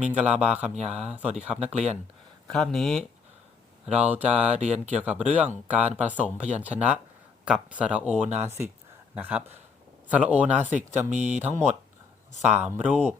มิงกลาบาคำยา สวัสดีครับนักเรียนคาบนี้เราจะเรียนเกี่ยวกับเรื่องการผสมพยัญชนะกับสระโอนาสิกนะครับ สระโอนาสิกจะมีทั้งหมด 3 รูป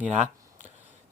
นี่นะ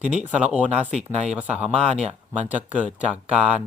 ทีนี้สระโอนาสิกในภาษาพม่าเนี่ย มันจะเกิดจากการ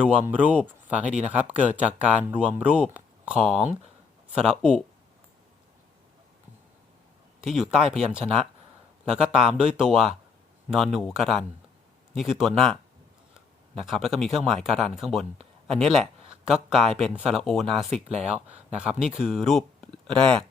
รวมรูป ฟังให้ดีนะครับ เกิดจากการรวมรูปของสระอุ ที่อยู่ใต้พยัญชนะ แล้วก็ตามด้วยตัวนอนหนูกรัน นี่คือตัวหน้านะครับ แล้วก็มีเครื่องหมายการันข้างบน อันนี้แหละก็กลายเป็นสระโอนาสิกแล้วนะครับ นี่คือรูปแรก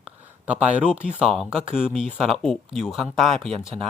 ต่อไปรูปที่ 2 ก็คือมีสระอุอยู่ข้างใต้พยัญชนะ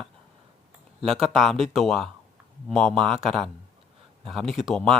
แล้วก็ตามด้วยตัวมอม้าการันนะครับ นี่คือตัวมะ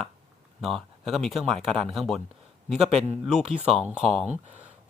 เนาะแล้วก็มีเครื่องหมายการันข้างบน นี่ก็เป็นรูปที่ 2 ของ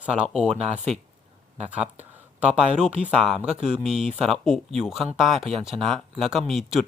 สระโอนาสิกนะครับ ต่อไปรูปที่ 3 ก็คือมีสระอุอยู่ข้างใต้พยัญชนะ แล้วก็มีจุด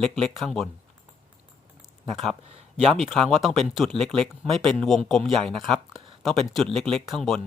เล็กๆข้างบนนะครับ ย้ำอีกครั้งว่าต้องเป็นจุดเล็กๆ ไม่เป็นวงกลมใหญ่นะครับ ต้องเป็นจุดเล็กๆ ข้างบน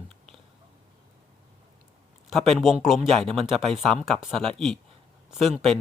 ถ้าเป็นวงกลมใหญ่เนี่ยมันจะไปซ้ำกับสระอิ ซึ่งเป็น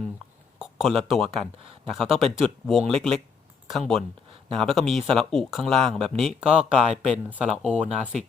คนละตัวกันนะครับ ต้องเป็นจุดวงเล็กๆ ข้างบนนะครับ แล้วก็มีสระอุข้างล่างแบบนี้ก็กลายเป็นสระโอนาสิก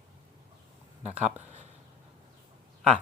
นะครับ อะ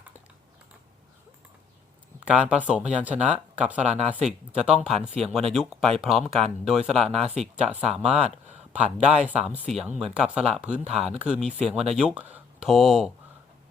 การผสมพยัญชนะกับสระนาสิกจะต้องผันเสียงวรรณยุกต์ไปพร้อมกัน โดยสระนาสิกจะสามารถผันได้ 3 เสียงเหมือนกับสระพื้นฐานคือมีเสียงวรรณยุกต์โท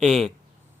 เอก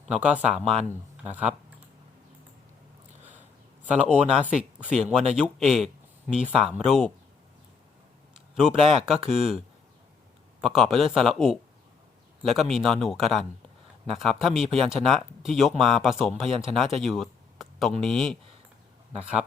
แล้วก็สามัญนะครับสระโอนาสิกเสียงวรรณยุกต์เอกมี 3 รูป รูปแรกก็คือ ประกอบไปด้วยสระอุ แล้วก็มีนอนหนูกรัน นะครับ ถ้ามีพยัญชนะที่ยกมาผสมพยัญชนะจะอยู่ตรงนี้นะครับ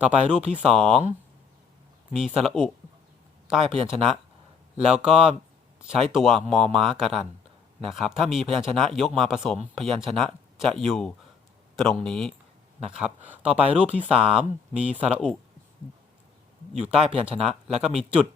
ต่อไปรูปที่ 2 มีสระอุใต้พยัญชนะ แล้วก็ใช้ตัวมอม้าการันนะครับ ถ้ามีพยัญชนะยกมาผสมพยัญชนะจะอยู่ตรงนี้นะครับ ต่อไปรูปที่ 3 มีสระอุ อยู่ใต้พยัญชนะ แล้วก็มีจุด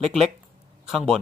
เล็กๆข้างบน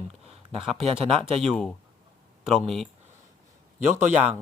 นะครับ พยัญชนะจะอยู่ตรงนี้ ยกตัวอย่าง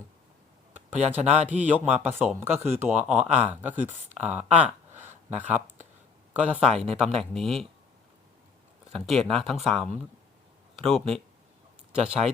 พยัญชนะที่ยกมาผสมก็คือตัวออ่างก็คืออ่าอะนะครับ ก็จะใส่ในตำแหน่งนี้ สังเกตนะทั้ง 3 รูปนี้ จะใช้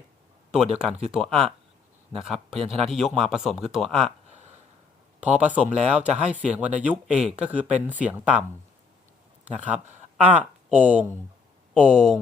ตัวเดียวกันคือตัวอะนะครับ พยัญชนะที่ยกมาผสมคือตัวอะพอผสมแล้วจะให้เสียงวรรณยุกต์เอกก็คือเป็นเสียงต่ำนะครับอะโองโอง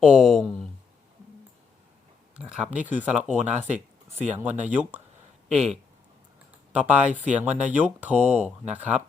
โอง นะครับนี่คือสระโอนาสิกเสียงวรรณยุกต์เอกต่อไปเสียงวรรณยุกต์โทนะครับ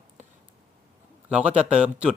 เราก็จะเติมจุด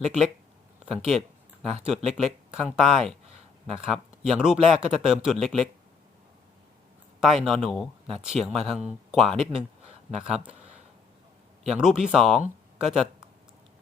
เล็กๆ สังเกตนะจุดเล็กๆ ข้างใต้นะครับ อย่างรูปแรกก็จะเติมจุดเล็กๆ ใต้นอนหนูนะเฉียงมาทางขวานิดนึงนะครับ อย่างรูปที่ 2 ก็จะ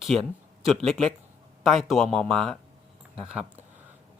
เขียนจุดเล็กๆ ใต้ตัวมอม้านะครับ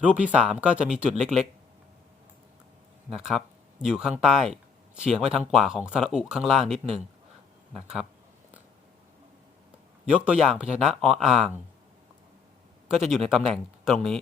รูปที่ 3 ก็จะมีจุดเล็กๆนะครับอยู่ข้างใต้เฉียงไว้ทางขวาของสระอุข้างล่างนิดหนึ่งนะครับ ยกตัวอย่างพยัญชนะออ่าง ก็จะอยู่ในตำแหน่งตรงนี้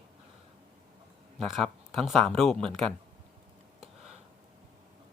นะครับ ทั้ง 3 รูปเหมือนกัน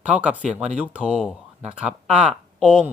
เท่ากับเสียงวรรณยุกโทนะครับอะอง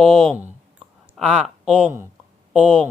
องอะององ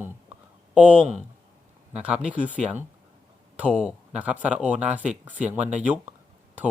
องนะครับ นี่คือเสียง โทนะครับสระโอนาสิก เสียงวรรณยุกต์โท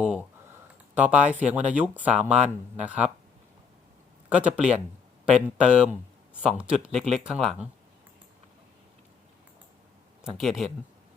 ต่อไปเสียงวรรณยุกต์สามัญนนะครับ ก็จะเปลี่ยนเป็นเติม 2 จุดเล็กๆ ข้างหลัง สังเกตเห็น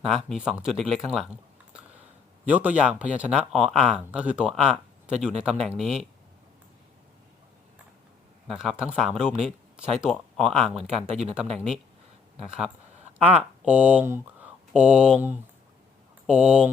นะมี 2 จุดเล็กๆ ข้างหลัง ยกตัวอย่างพยัญชนะออ่างก็คือตัวอะจะอยู่ในตำแหน่งนี้นะครับทั้ง 3 รูปนี้ใช้ตัวออ่างเหมือนกันแต่อยู่ในตำแหน่งนี้นะครับอะอง อง อง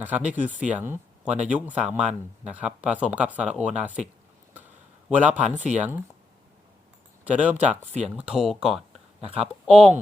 นะครับนี่คือเสียงวรรณยุกต์สามัญนนะครับผสมกับสระโอนาสิก เวลาผันเสียง จะเริ่มจากเสียงโทก่อนนะครับอง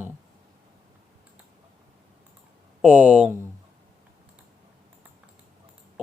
อง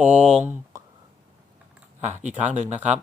องอะอีกครั้งหนึ่งนะครับ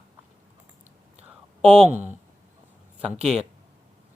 องสังเกต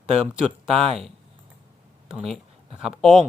เติมจุดใต้ ตรงนี้นะครับอง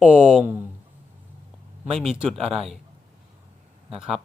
โอ่งไม่มีจุดอะไรนะครับ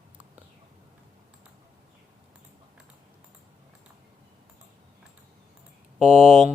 อง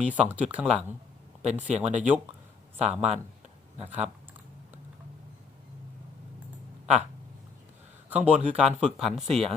มีสองจุดข้างหลัง เป็นเสียงวรรณยุกสามัญนนะครับ อะ ข้างบนคือการฝึกผันเสียง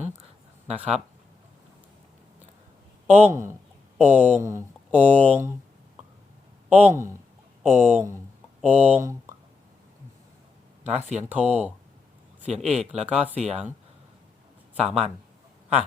นะครับ ององององององ องนะเสียงโท เสียงเอกแล้วก็เสียงสามัญอะ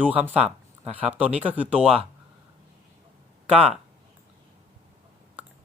ดูคำศัพท์นะครับ ตัวนี้ก็คือตัวกะ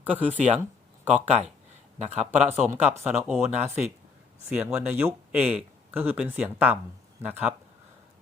ก็คือเสียงกอไก่นะครับผสมกับสระโอนาสิก เสียงวรรณยุกต์เอกก็คือเป็นเสียงต่ำนะครับ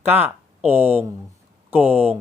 กะโองโกง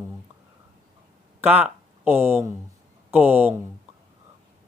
กะโองโกง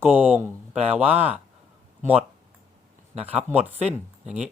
โกง แปลว่า หมดนะครับ หมดสิ้นอย่างนี้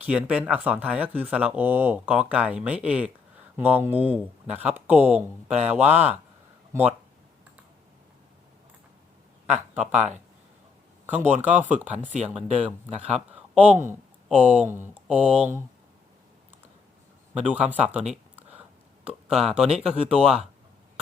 เขียนเป็นอักษรไทยก็คือสระโอกอไก่ไม้เอก งองงูนะครับ โกง แปลว่า หมดอะต่อไป ข้างบนก็ฝึกผันเสียงเหมือนเดิมนะครับองององมาดูคำศัพท์ตัวนี้ตตัวนี้ก็คือตัว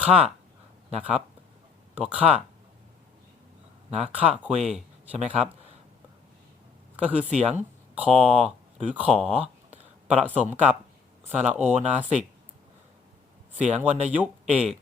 ค่านะครับ ตัวค่า นะค่าเควใช่ไหมครับ ก็คือเสียงคอหรือขอผสมกับสระโอนาสิก เสียงวรรณยุกต์เอก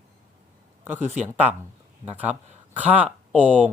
ก็คือเสียงต่ำนะครับค่าอง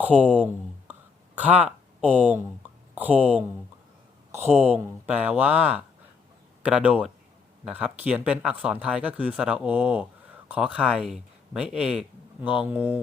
โคงค่าองโคง โคง แปลว่า กระโดดนะครับ เขียนเป็นอักษรไทยก็คือสระโอ ขอไข่ ไม้เอก งองู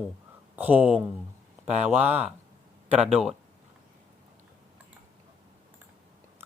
โคง แปลว่า กระโดด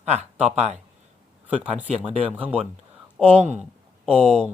อะ ต่อไป ฝึกผันเสียงเหมือนเดิมข้างบน ององ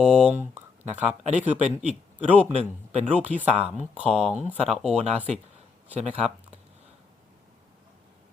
องนะครับ อันนี้คือเป็นอีกรูปหนึ่ง เป็นรูปที่ 3 ของสระโอนาสิก ใช่ไหมครับ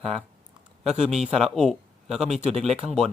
นะก็คือมีสระอุ แล้วก็มีจุดเล็กๆข้างบน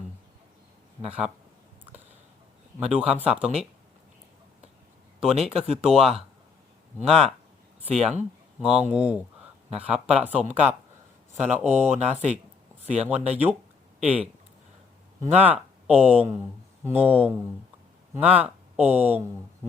นะครับ มาดูคำศัพท์ตรงนี้ ตัวนี้ก็คือตัวงะเสียง งองู นะครับผสมกับสระโอนาสิก เสียงวรรณยุกต์เอกงะโองงงงะโอง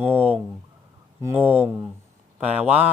งง งง แปลว่า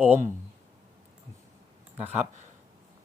อม นะครับ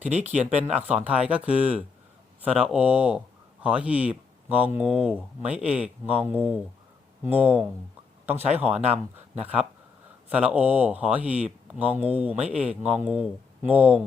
ทีนี้เขียนเป็นอักษรไทยก็คือ สระโอ หอหีบ งองงู ไม้เอก งองงู งง ต้องใช้หอนำนะครับ สระโอ หอหีบ งองู ไม้เอก งองู งง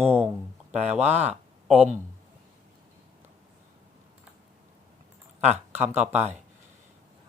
งง แปลว่า อม อะคำต่อไป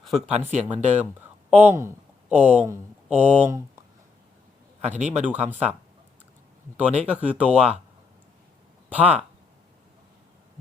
ฝึกผันเสียงเหมือนเดิมองององอะทีนี้มาดูคำศัพท์ ตัวนี้ก็คือตัวผ้า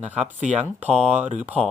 นะครับ เสียงพอหรือผอ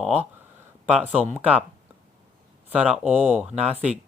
ผสมกับสระโอ นาสิก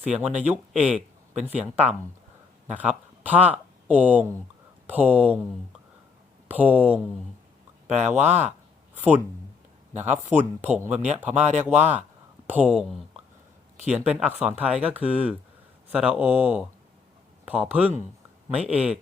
เสียงวรรณยุกต์เอก เป็นเสียงต่ำนะครับผ้าโองโพงพง แปลว่า ฝุ่นนะครับ ฝุ่นผงแบบนี้พม่าเรียกว่าพง เขียนเป็นอักษรไทยก็คือสระโอ ผอพึ่ง ไม้เอก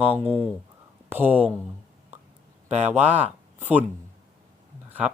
งองู พง แปลว่า ฝุ่นนะครับ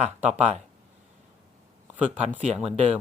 อะ ต่อไป ฝึกผันเสียงเหมือนเดิม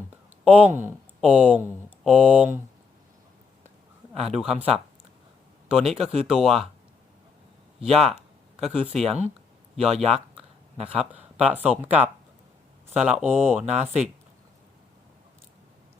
อง โองโองอะดูคำศัพท์ ตัวนี้ก็คือตัว ยะ ก็คือเสียง ยอยักษ์นะครับผสมกับสระโอ นาสิก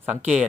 สังเกต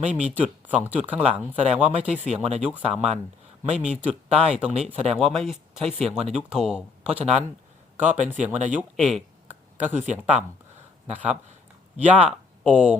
ไม่มีจุด 2 จุดข้างหลัง แสดงว่าไม่ใช่เสียงวรรณยุกต์สามัญไม่มีจุดใต้ตรงนี้แสดงว่าไม่ใช่เสียงวรรณยุกต์โท เพราะฉะนั้นก็เป็นเสียงวรรณยุกต์เอกก็คือเสียงต่ำนะครับยะโอง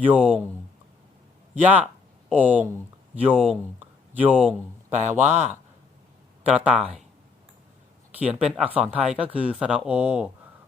โยง ยะ โองโยง โยง แปลว่า กระต่าย เขียนเป็นอักษรไทยก็คือสระโอ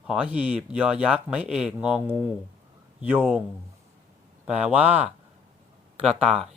หอหีบ ยอยักษ์ ไม้เอก งองู โยง แปลว่า กระต่าย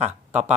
อะ ต่อไป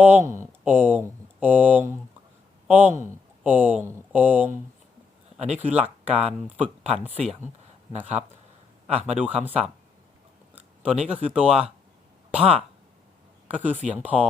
องโองององององ อันนี้คือหลักการฝึกผันเสียง นะครับอะมาดูคำศัพท์ ตัวนี้ก็คือตัวผ้าก็คือเสียงพอ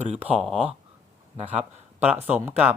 หรือผอนะครับผสมกับ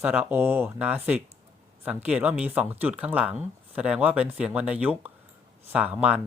สระโอ นาสิก สังเกตว่ามีสองจุดข้างหลัง แสดงว่าเป็นเสียงวรรณยุกต์สามัญ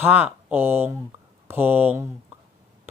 พระองค์พง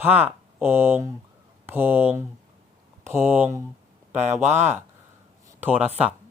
พระองค์พงพง แปลว่า โทรศัพท์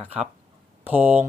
นะครับพง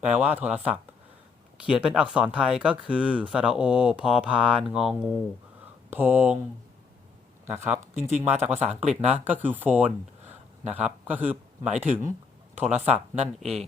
แปลว่าโทรศัพท์ เขียนเป็นอักษรไทยก็คือสระโอ พอพาน งองูพงนะครับ จริง ๆ มาจากภาษาอังกฤษนะ ก็คือโฟนนะครับ ก็คือหมายถึงโทรศัพท์นั่นเอง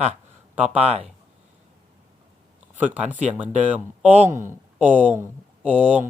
อะ ต่อไป ฝึกผันเสียงเหมือนเดิม องโองโอง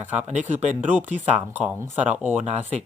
นะครับ อันนี้คือเป็นรูปที่ 3 ของสระโอนาสิก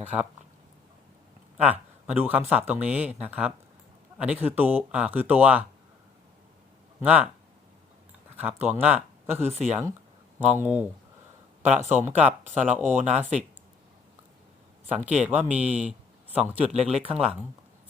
นะครับ อะ มาดูคำศัพท์ตรงนี้นะครับ อันนี้คือตัวอ่าคือตัวง่ะนะครับตัวง่ะก็คือเสียงงองู ประสมกับสระโอนาสิก สังเกตว่ามี 2 จุดเล็กๆ ข้างหลัง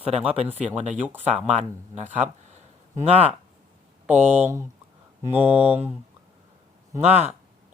แสดงว่าเป็นเสียงวรรณยุกต์สามัญนนะครับง่ะองงงง่ะ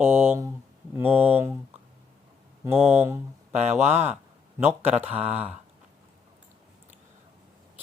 องงงงง แปลว่า นกกระทา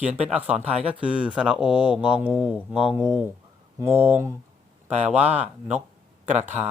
ขียนเป็นอักษรไทยก็คือสระโอ งองู งองู งง แปลว่า นกกระทา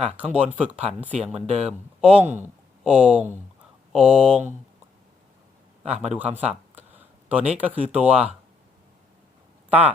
อะข้างบนฝึกผันเสียงเหมือนเดิมองโองโองอะมาดูคำศัพท์ ตัวนี้ก็คือตัวตา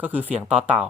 ก็คือเสียงต่อเต่า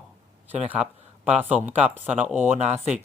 ใช่ไหมครับ ผสมกับสระโอนาสิก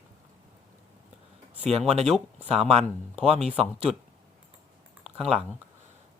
เสียงวรรณยุกต์สามัญเพราะว่ามี2จุดข้างหลัง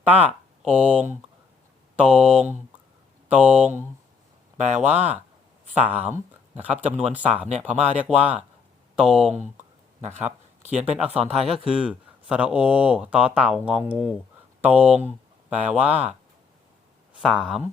ตาโองตงตงแปลว่า3นะครับจำนวน3เนี่ยพม่าเรียกว่าตงนะครับ เขียนเป็นอักษรไทยก็คือสระโอตอเต่างองูตงแปลว่า 3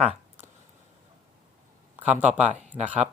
อะ คำต่อไปนะครับ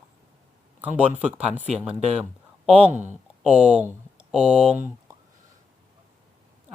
ข้างบนฝึกผันเสียงเหมือนเดิม อ้งโองโอง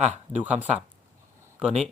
อะ ดูคำศัพท์ ตัวนี้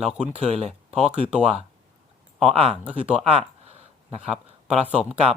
เราคุ้นเคยเลย เพราะว่าคือตัวออ่างก็คือตัวอะนะครับผสมกับ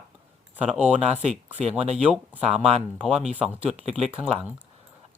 สระโอนาสิก เสียงวรรณยุกต์สามัญเพราะว่ามี 2 จุดเล็ก ๆ ข้างหลัง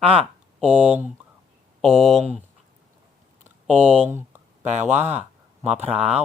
อะโองโองโองแปลว่ามะพร้าว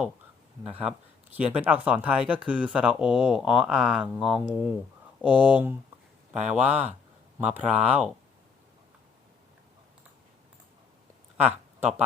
นะครับ ขียนเป็นอักษรไทยก็คือ สระโอ ออ่าง งองู โองแปลว่า มะพร้าว อะ ต่อไป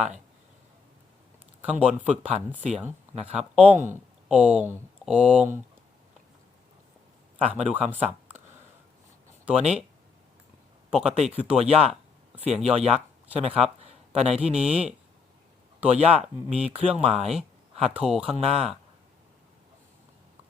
ข้างบนฝึกผันเสียงนะครับอ้งโองโองอะ มาดูคำศัพท์ ตัวนี้ปกติคือตัวย่าเสียงยอยักษ์ ใช่ไหมครับ แต่ในที่นี้ ตัวย่ามีเครื่องหมายหัตโทข้างหน้า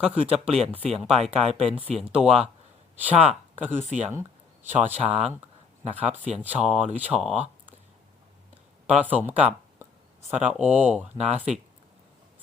ก็คือจะเปลี่ยนเสียงไปกลายเป็นเสียงตัวชะก็คือเสียงชอช้างนะครับ เสียงชอหรือฉอผสมกับสระโอ นาสิก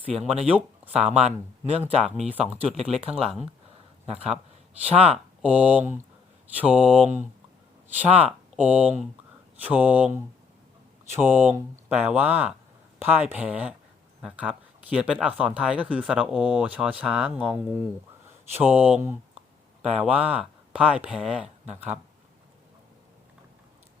เสียงวรรณยุกต์สามัญเนื่องจากมี 2 จุดเล็ก ๆ ข้างหลังนะครับชะโองชงชะโองชง ชง แปลว่าพ่ายแพ้นะครับ เขียนเป็นอักษรไทยก็คือสระโอ ชอช้าง งองู ชง แปลว่า พ่ายแพ้นะครับ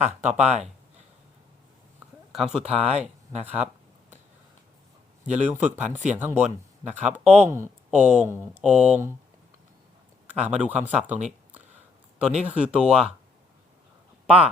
อะ ต่อไปคำสุดท้ายนะครับ อย่าลืมฝึกผันเสียงข้างบนนะครับองโองโองอะมาดูคำศัพท์ตรงนี้ ตัวนี้ก็คือตัวป้า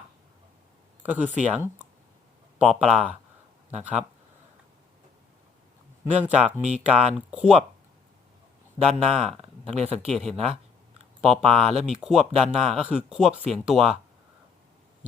ก็คือเสียงปอปลานะครับ เนื่องจากมีการควบด้านหน้า นักเรียนสังเกตเห็นนะ ปอปาแล้วมีควบด้านหน้าก็คือควบเสียงตัว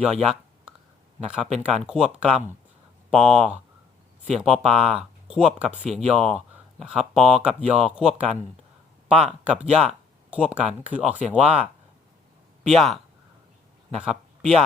ยอยักษ์นะครับเป็นการควบกล้ำปอ เสียงปอปา ควบกับเสียงยอนะครับปอกับยอควบกันปะกับยะควบกันคือออกเสียงว่าเปียนะครับเปีย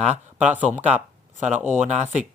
นะผสมกับสระโอนาสิก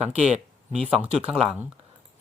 สังเกตมี 2 จุดข้างหลัง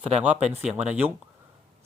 แสดงว่าเป็นเสียงวรรณยุกต์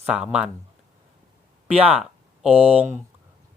สามัญเปียอง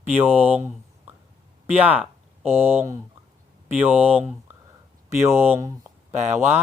เปียงเปียองเปียงเปียงแปลว่า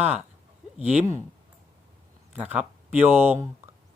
ยิ้มนะครับเปปยง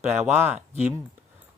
แปลว่า ยิ้ม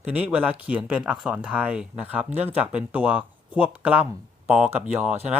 ทีนี้เวลาเขียนเป็นอักษรไทยนะครับ เนื่องจากเป็นตัวควบกล้ำปอกับยอใช่ไหม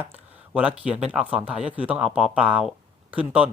เวลาเขียนเป็นอักษรไทยก็คือต้องเอาปอเปล่าขึ้นต้น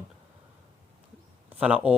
สระโอ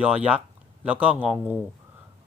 ยอยักษ์ แล้วก็งองู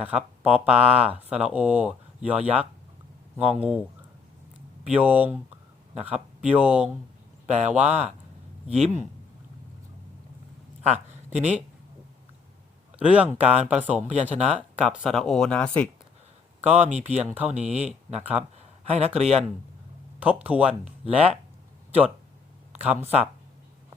นะครับปอปลาสระโอ ยอยักษ์ งองูปยงนะครับปยงแปลว่า ยิ้มอะทีนี้ เรื่องการผสมพยัญชนะกับสระโอนาสิก ก็มีเพียงเท่านี้นะครับ ให้นักเรียนทบทวนและจดคำศัพท์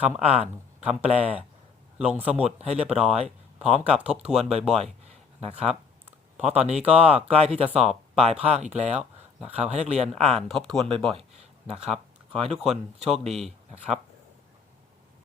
คำอ่านคำแปล ลงสมุดให้เรียบร้อย พร้อมกับทบทวนบ่อยๆนะครับ เพราะตอนนี้ก็ใกล้ที่จะสอบปลายภาคอีกแล้วนะครับ ให้นักเรียนอ่านทบทวนบ่อยๆนะครับ ขอให้ทุกคนโชคดีนะครับ